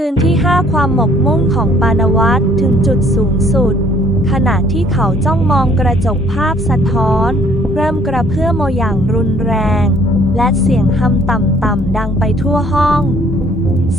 คืนที่ห้าความหมกมุ่นของปานวัตถึงจุดสูงสุด ขณะที่เขาจ้องมองกระจกภาพสะท้อน เริ่มกระเพื่อมโมอย่างรุนแรง และเสียงหำต่ำๆดังไปทั่วห้อง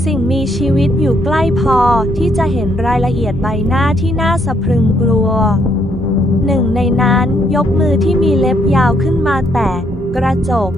สิ่งมีชีวิตอยู่ใกล้พอที่จะเห็นรายละเอียดใบหน้าที่น่าสะพรึงกลัว หนึ่งในนั้นยกมือที่มีเล็บยาวขึ้นมาแตะกระจก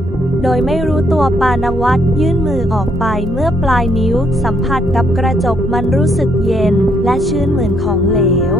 โดยไม่รู้ตัวปานวัตยื่นมือออกไปเมื่อปลายนิ้ว สัมผัสกับกระจกมันรู้สึกเย็น และชื้นเหมือนของเหลว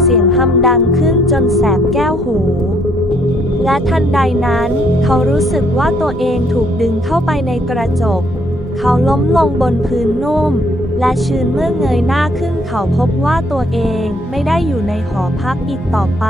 เสียงหำดังขึ้นจนแสบแก้วหู และทันใดนั้น เขารู้สึกว่าตัวเองถูกดึงเข้าไปในกระจก เขาล้มลงบนพื้นนุ่ม และชื้นเมื่อเงยหน้าขึ้นเขาพบว่าตัวเองไม่ได้อยู่ในหอพักอีกต่อไป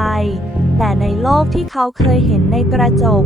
แต่ในโลกที่เขาเคยเห็นในกระจก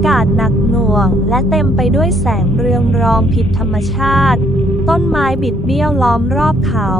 ากาศหนักหน่วง และเต็มไปด้วยแสงเรืองรองผิดธรรมชาติ ต้นไม้บิดเบี้ยวล้อมรอบเขา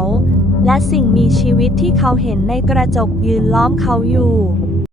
และสิ่งมีชีวิตที่เขาเห็นในกระจกยืนล้อมเขาอยู่